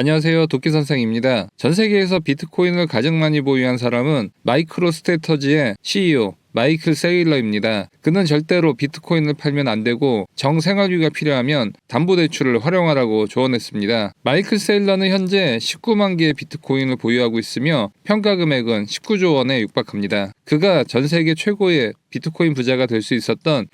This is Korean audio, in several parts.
안녕하세요. 도끼 선생입니다. 전 세계에서 비트코인을 가장 많이 보유한 사람은 마이크로 스테터지의 CEO 마이클 세일러입니다. 그는 절대로 비트코인을 팔면 안 되고 정생활비가 필요하면 담보대출을 활용하라고 조언했습니다. 마이클 세일러는 현재 19만 개의 비트코인을 보유하고 있으며 평가 금액은 19조 원에 육박합니다. 그가 전 세계 최고의 비트코인 부자가 될 수 있었던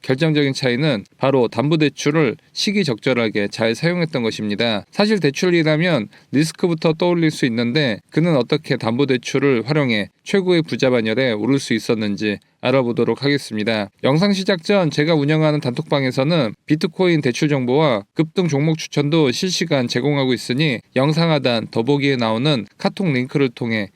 결정적인 차이는 바로 담보대출을 시기적절하게 잘 사용했던 것입니다. 사실 대출이라면 리스크부터 떠올릴 수 있는데 그는 어떻게 담보대출을 활용해 최고의 부자 반열에 오를 수 있었는지 알아보도록 하겠습니다. 영상 시작 전 제가 운영하는 단톡방에서는 비트코인 대출 정보와 급등 종목 추천도 실시간 제공하고 있으니 영상 하단 더보기에 나오는 카톡 링크를 통해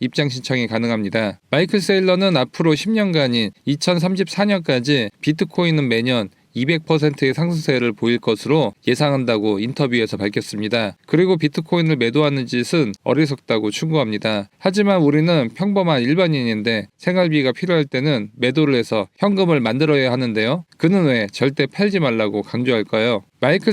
입장 신청이 가능합니다. 마이클 세일러는 앞으로 10년간인 2034년까지 비트코인은 매년 200%의 상승세를 보일 것으로 예상한다고 인터뷰에서 밝혔습니다. 그리고 비트코인을 매도하는 짓은 어리석다고 충고합니다. 하지만 우리는 평범한 일반인인데 생활비가 필요할 때는 매도를 해서 현금을 만들어야 하는데요. 그는 왜 절대 팔지 말라고 강조할까요? 마이클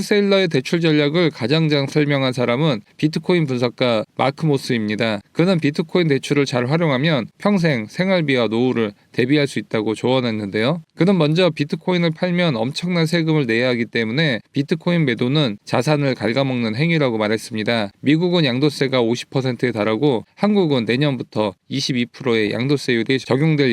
세일러의 대출 전략을 가장 잘 설명한 사람은 비트코인 분석가 마크 모스입니다. 그는 비트코인 대출을 잘 활용하면 평생 생활비와 노후를 대비할 수 있다고 조언했는데요. 그는 먼저 비트코인을 팔면 엄청난 세금을 내야 하기 때문에 비트코인 매도는 자산을 갉아먹는 행위라고 말했습니다. 미국은 양도세가 50%에 달하고 한국은 내년부터 22%의 양도세율이 적용될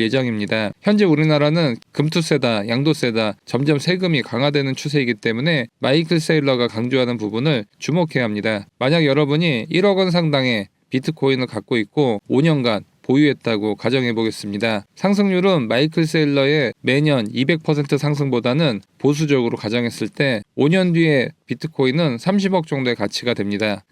예정입니다. 현재 우리나라는 금투세다, 양도세다 점점 세금이 강화되는 추세이기 때문에 마이클 세일러가 강조하는 부분을 주목해야 합니다. 만약 여러분이 1억 원 상당의 비트코인을 갖고 있고 5년간 보유했다고 가정해 보겠습니다. 상승률은 마이클 세일러의 매년 200% 상승보다는 보수적으로 가정했을 때 5년 뒤에 비트코인은 30억 정도의 가치가 됩니다.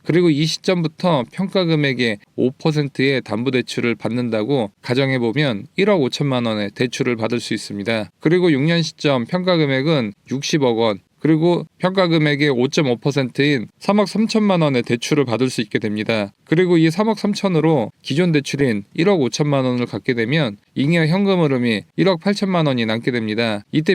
그리고 이 시점부터 평가 금액의 5%의 담보 대출을 받는다고 가정해 보면 1억 5천만 원의 대출을 받을 수 있습니다. 그리고 6년 시점 평가 금액은 60억 원, 그리고 평가 금액의 5.5%인 3억 3천만 원의 대출을 받을 수 있게 됩니다. 그리고 이 3억 3천으로 기존 대출인 1억 5천만 원을 갖게 되면 잉여 현금 흐름이 1억 8천만 원이 남게 됩니다. 이때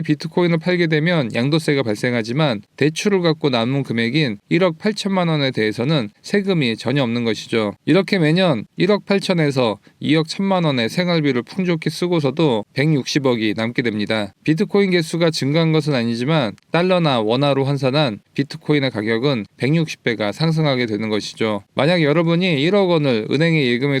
비트코인을 팔게 되면 양도세가 발생하지만 대출을 갖고 남은 금액인 1억 8천만 원에 대해서는 세금이 전혀 없는 것이죠. 이렇게 매년 1억 8천에서 2억 1천만 원의 생활비를 풍족히 쓰고서도 160억이 남게 됩니다. 비트코인 개수가 증가한 것은 아니지만 달러나 원화로 환산한 비트코인의 가격은 160배가 상승하게 되는 것이죠. 만약 여러분이 1억 원을 은행에 예금해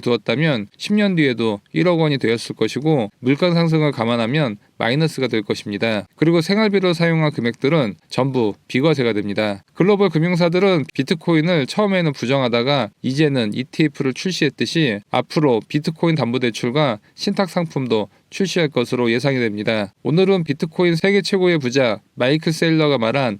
두었다면 10년 뒤에도 1억 원이 되었을 것이 고 물가 상승을 감안하면 마이너스가 될 것입니다. 그리고 생활비로 사용한 금액들은 전부 비과세가 됩니다. 글로벌 금융사들은 비트코인을 처음에는 부정하다가 이제는 ETF를 출시했듯이 앞으로 비트코인 담보대출과 신탁 상품도 출시할 것으로 예상이 됩니다. 오늘은 비트코인 세계 최고의 부자 마이클 세일러가 말한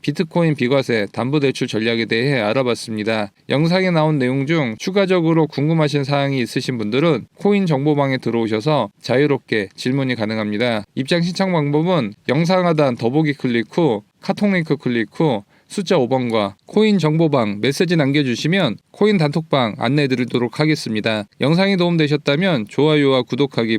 비트코인 비과세 담보대출 전략에 대해 알아봤습니다. 영상에 나온 내용 중 추가적으로 궁금하신 사항이 있으신 분들은 코인 정보방에 들어오셔서 자유롭게 질문이 가능합니다. 입장 신청 방법은 영상 하단 더보기 클릭 후 카톡 링크 클릭 후 숫자 5번과 코인 정보방 메시지 남겨주시면 코인 단톡방 안내 드리도록 하겠습니다. 영상이 도움되셨다면 좋아요와 구독하기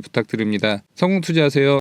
부탁드립니다. 성공 투자하세요.